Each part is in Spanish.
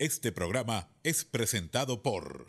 Este programa es presentado por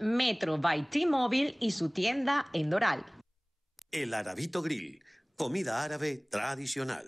Metro by T-Mobile y su tienda en Doral. El Arabito Grill, comida árabe tradicional.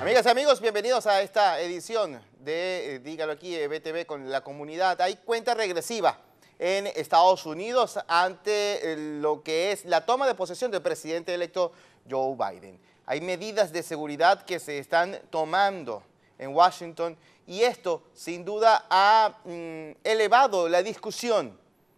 Amigas y amigos, bienvenidos a esta edición de eh, Dígalo aquí, BTV con la comunidad. Hay cuenta regresiva en Estados Unidos ante eh, lo que es la toma de posesión del presidente electo Joe Biden. Hay medidas de seguridad que se están tomando en Washington y esto sin duda ha mm, elevado la discusión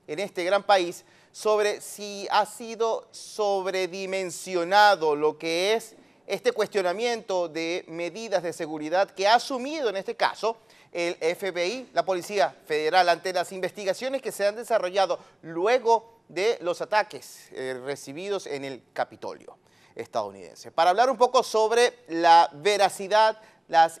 en este gran país sobre si ha sido sobredimensionado lo que es este cuestionamiento de medidas de seguridad que ha asumido en este caso el FBI, la Policía Federal, ante las investigaciones que se han desarrollado luego de los ataques eh, recibidos en el Capitolio estadounidense. Para hablar un poco sobre la veracidad, las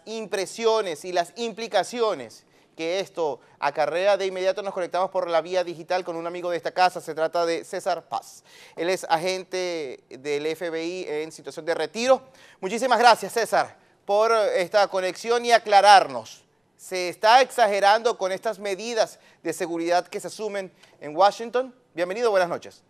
impresiones y las implicaciones que esto acarrea. De inmediato nos conectamos por la vía digital con un amigo de esta casa. Se trata de César Paz. Él es agente del FBI en situación de retiro. Muchísimas gracias, César, por esta conexión y aclararnos. ¿Se está exagerando con estas medidas de seguridad que se asumen en Washington? Bienvenido, buenas noches.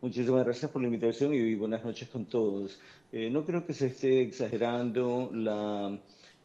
Muchísimas gracias por la invitación y buenas noches con todos. Eh, no creo que se esté exagerando la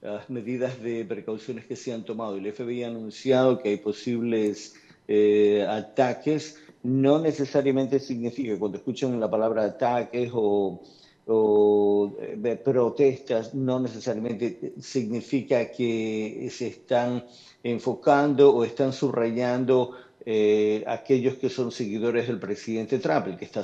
las medidas de precauciones que se han tomado. El FBI ha anunciado que hay posibles eh, ataques. No necesariamente significa, cuando escuchan la palabra ataques o, eh, protestas, no necesariamente significa que se están enfocando o están subrayando eh, aquellos que son seguidores del presidente Trump, el que está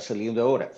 saliendo ahora.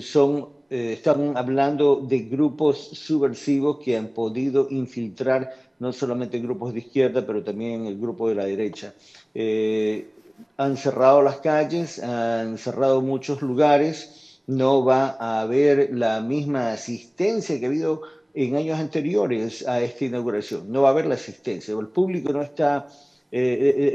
son eh, están hablando de grupos subversivos que han podido infiltrar no solamente grupos de izquierda, pero también el grupo de la derecha. Eh, han cerrado las calles, han cerrado muchos lugares, no va a haber la misma asistencia que ha habido en años anteriores a esta inauguración. No va a haber la asistencia, el público no está eh,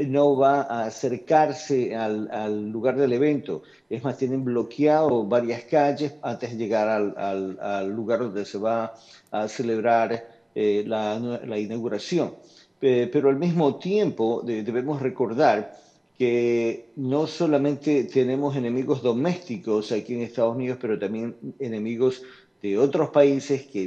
eh, no va a acercarse al, lugar del evento. Es más, tienen bloqueado varias calles antes de llegar al, lugar donde se va a celebrar eh, la, inauguración. pero al mismo tiempo debemos recordar que no solamente tenemos enemigos domésticos aquí en Estados Unidos, pero también enemigos de otros países que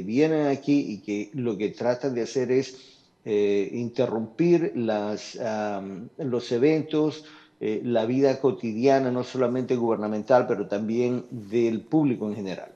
vienen aquí y que lo que tratan de hacer es eh, interrumpir los eventos, eh, la vida cotidiana, no solamente gubernamental, pero también del público en general.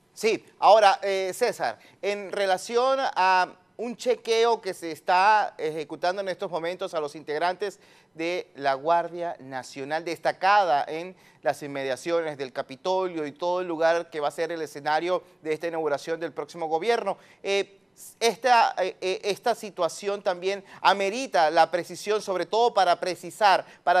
Sí, ahora, eh, César, en relación a un chequeo que se está ejecutando en estos momentos a los integrantes de la Guardia Nacional, destacada en las inmediaciones del Capitolio y todo el lugar que va a ser el escenario de esta inauguración del próximo gobierno eh, eh, esta situación también amerita la precisión, sobre todo para precisar, para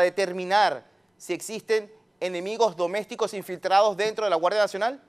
determinar si existen enemigos domésticos infiltrados dentro de la Guardia Nacional?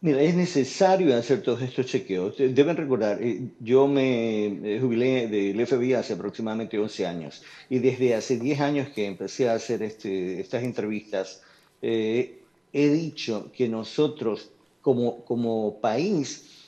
Mira, es necesario hacer todos estos chequeos. Deben recordar, eh, yo me jubilé del FBI hace aproximadamente 11 años y desde hace 10 años que empecé a hacer este, estas entrevistas, he dicho que nosotros como, como país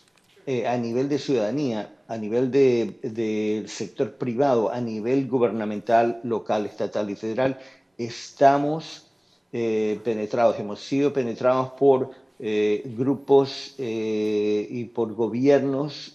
eh, a nivel de ciudadanía, a nivel del de, sector privado, a nivel gubernamental, local, estatal y federal, estamos eh, penetrados, hemos sido penetrados por eh, grupos y por gobiernos,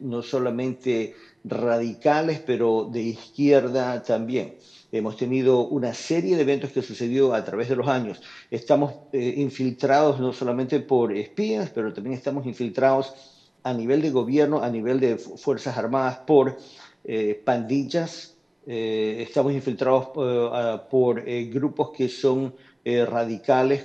no solamente radicales, pero de izquierda también. Hemos tenido una serie de eventos que sucedió a través de los años. Estamos infiltrados no solamente por espías, pero también estamos infiltrados a nivel de gobierno, a nivel de Fuerzas Armadas por eh, pandillas, eh, estamos infiltrados eh, por grupos que son radicales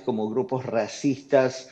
como grupos racistas,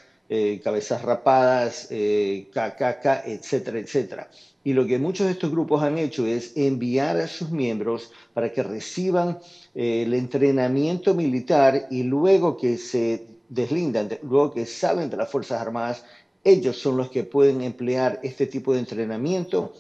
cabezas rapadas, KKK, etcétera, etcétera. Y lo que muchos de estos grupos han hecho es enviar a sus miembros para que reciban el entrenamiento militar y luego que se deslindan, luego que salen de las Fuerzas Armadas, ellos son los que pueden emplear este tipo de entrenamiento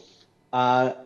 a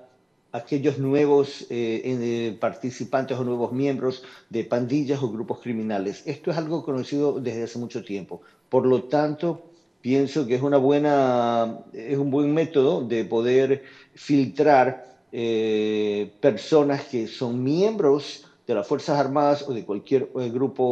aquellos nuevos eh, eh, participantes o nuevos miembros de pandillas o grupos criminales. Esto es algo conocido desde hace mucho tiempo. Por lo tanto, pienso que es, una buena, es un buen método de poder filtrar eh, personas que son miembros de las Fuerzas Armadas o de cualquier grupo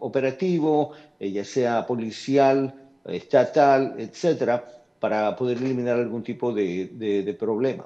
operativo, ya sea policial, estatal, etcétera, para poder eliminar algún tipo de problema.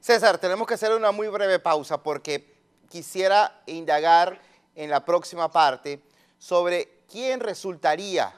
César, tenemos que hacer una muy breve pausa porque quisiera indagar en la próxima parte sobre quién resultaría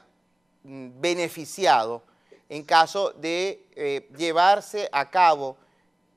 mm, beneficiado en caso de eh, llevarse a cabo,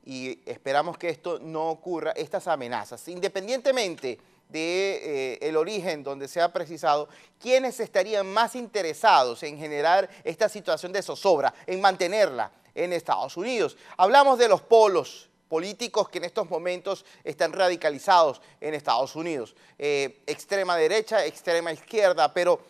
y esperamos que esto no ocurra, estas amenazas. Independientemente de, eh, origen donde se ha precisado, ¿quiénes estarían más interesados en generar esta situación de zozobra, en mantenerla en Estados Unidos? Hablamos de los polos políticos que en estos momentos están radicalizados en Estados Unidos. Eh, extrema derecha, extrema izquierda, pero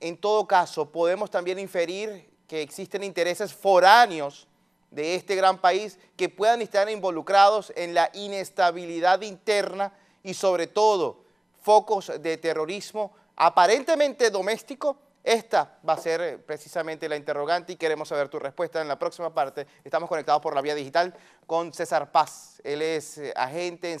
en todo caso podemos también inferir que existen intereses foráneos de este gran país que puedan estar involucrados en la inestabilidad interna y sobre todo focos de terrorismo aparentemente doméstico esta va a ser eh, precisamente la interrogante y queremos saber tu respuesta en la próxima parte. Estamos conectados por la vía digital con César Paz. Él es eh, agente en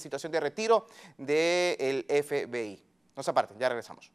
situación de retiro del FBI. No se aparten, ya regresamos.